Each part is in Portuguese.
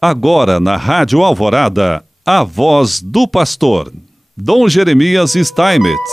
Agora na Rádio Alvorada, a voz do pastor, Dom Jeremias Steinmetz.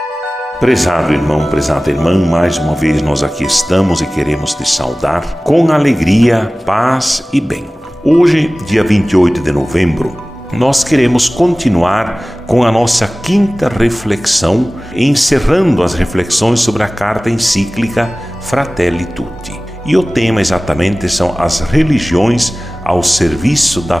Prezado irmão, prezada irmã, mais uma vez nós aqui estamos e queremos te saudar com alegria, paz e bem. Hoje, dia 28 de novembro, nós queremos continuar com a nossa quinta reflexão, encerrando as reflexões sobre a carta encíclica Fratelli Tutti. E o tema exatamente são as religiões ao serviço da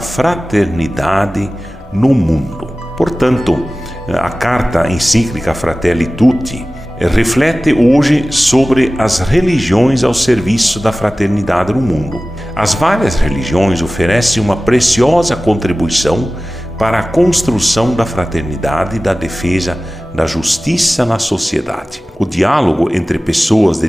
fraternidade no mundo. Portanto, a carta encíclica Fratelli Tutti reflete hoje sobre as religiões ao serviço da fraternidade no mundo. As várias religiões oferecem uma preciosa contribuição para a construção da fraternidade e da defesa da justiça na sociedade. O diálogo entre pessoas de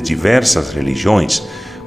diversas religiões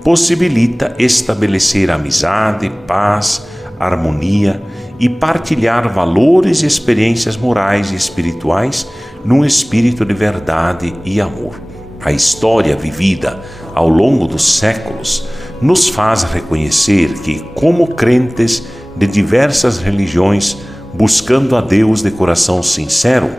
possibilita estabelecer amizade, paz, harmonia e partilhar valores e experiências morais e espirituais num espírito de verdade e amor. A história vivida ao longo dos séculos nos faz reconhecer que, como crentes de diversas religiões, buscando a Deus de coração sincero,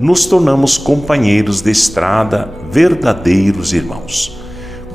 nos tornamos companheiros de estrada, verdadeiros irmãos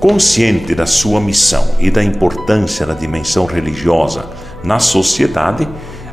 consciente da sua missão e da importância da dimensão religiosa na sociedade,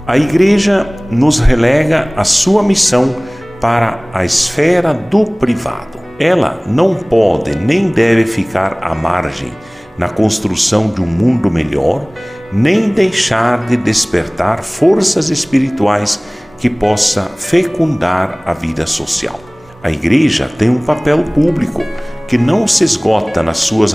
a Igreja nos relega a sua missão para a esfera do privado. Ela não pode nem deve ficar à margem na construção de um mundo melhor, nem deixar de despertar forças espirituais que possa fecundar a vida social. A igreja tem um papel público que não se esgota nas suas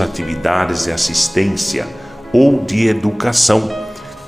atividades de assistência ou de educação,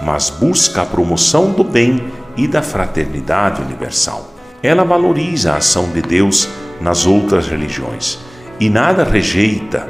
mas busca a promoção do bem e da fraternidade universal. Ela valoriza a ação de Deus nas outras religiões e nada rejeita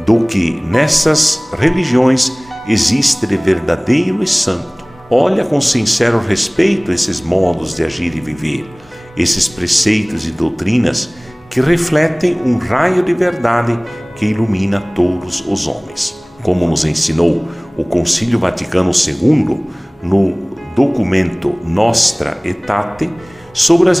do que nessas religiões existe de verdadeiro e santo. Olha com sincero respeito esses modos de agir e viver, esses preceitos e doutrinas que refletem um raio de verdade que ilumina todos os homens. Como nos ensinou o Concílio Vaticano II no documento Nostra Aetate sobre as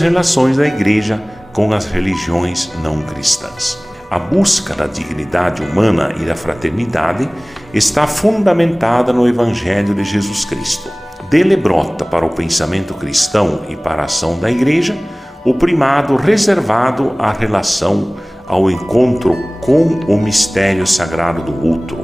relações da Igreja com as religiões não cristãs. A busca da dignidade humana e da fraternidade está fundamentada no Evangelho de Jesus Cristo. Dele brota para o pensamento cristão e para a ação da Igreja o primado reservado à relação, ao encontro com o mistério sagrado do outro,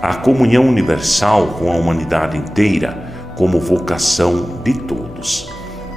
a comunhão universal com a humanidade inteira, como vocação de todos.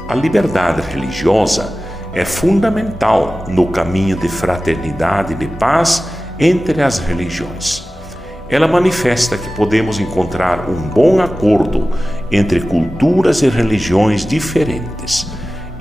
A liberdade religiosa é fundamental no caminho de fraternidade e de paz entre as religiões. Ela manifesta que podemos encontrar um bom acordo entre culturas e religiões diferentes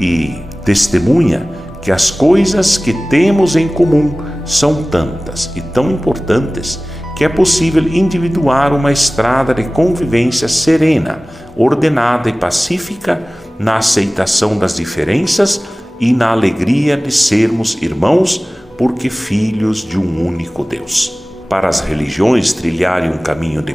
e testemunha que as coisas que temos em comum são tantas e tão importantes que é possível individuar uma estrada de convivência serena, ordenada e pacífica na aceitação das diferenças e na alegria de sermos irmãos, porque filhos de um único Deus. Para as religiões trilharem um caminho de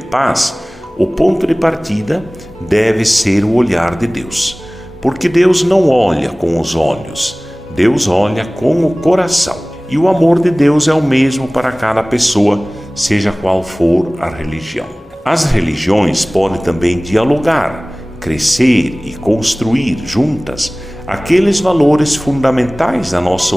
paz, o ponto de partida deve ser o olhar de Deus. Porque Deus não olha com os olhos, Deus olha com o coração. E o amor de Deus é o mesmo para cada pessoa, seja qual for a religião. As religiões podem também dialogar, crescer e construir juntas aqueles valores fundamentais da nossa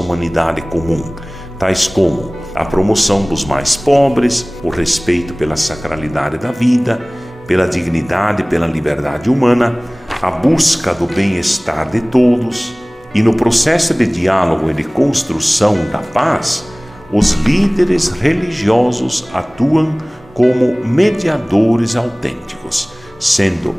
humanidade comum, tais como a promoção dos mais pobres, o respeito pela sacralidade da vida, pela dignidade e pela liberdade humana, a busca do bem-estar de todos e no processo de diálogo e de construção da paz, os líderes religiosos atuam como mediadores autênticos, sendo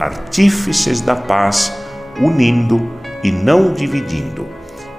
artífices da paz, unindo e não dividindo,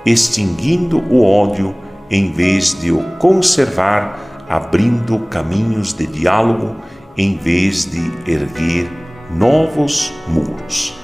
extinguindo o ódio em vez de o conservar, abrindo caminhos de diálogo em vez de erguer novos muros.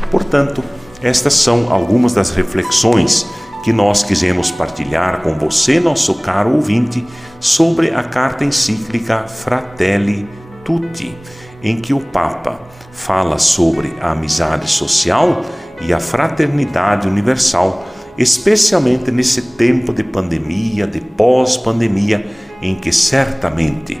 Portanto, estas são algumas das reflexões que nós quisemos partilhar com você, nosso caro ouvinte, sobre a carta encíclica Fratelli Tutti, em que o Papa fala sobre a amizade social e a fraternidade universal, especialmente nesse tempo de pandemia, de pós-pandemia, em que certamente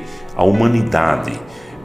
a humanidade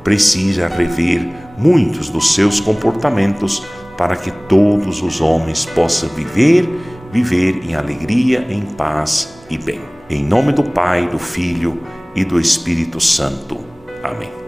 precisa rever muitos dos seus comportamentos para que todos os homens possam viver, viver em alegria, em paz e bem. Em nome do Pai, do Filho e do Espírito Santo. Amém.